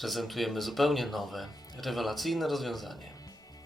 Prezentujemy zupełnie nowe, rewelacyjne rozwiązanie.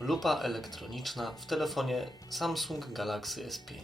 Lupa elektroniczna w telefonie Samsung Galaxy S5.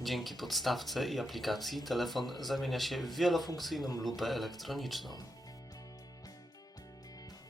Dzięki podstawce i aplikacji telefon zamienia się w wielofunkcyjną lupę elektroniczną.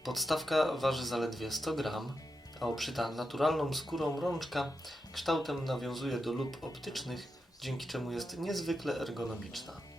Podstawka waży zaledwie 100 gram, a obszyta naturalną skórą rączka kształtem nawiązuje do lup optycznych, dzięki czemu jest niezwykle ergonomiczna.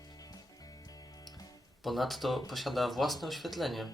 Ponadto posiada własne oświetlenie,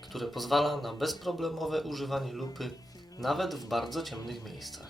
które pozwala na bezproblemowe używanie lupy nawet w bardzo ciemnych miejscach.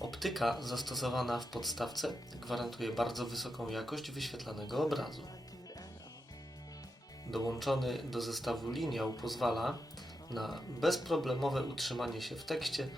Optyka zastosowana w podstawce gwarantuje bardzo wysoką jakość wyświetlanego obrazu. Dołączony do zestawu liniał pozwala na bezproblemowe utrzymanie się w tekście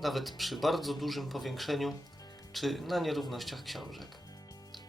nawet przy bardzo dużym powiększeniu czy na nierównościach książek.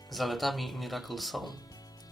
Zaletami Miracle są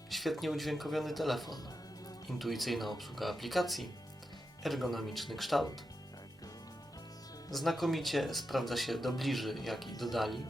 świetnie udźwiękowiony telefon, intuicyjna obsługa aplikacji, ergonomiczny kształt. Znakomicie sprawdza się do bliży, jak i do dali.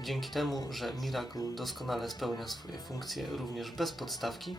Dzięki temu, że Miracle doskonale spełnia swoje funkcje również bez podstawki,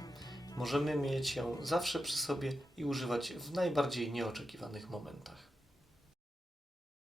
możemy mieć ją zawsze przy sobie i używać w najbardziej nieoczekiwanych momentach.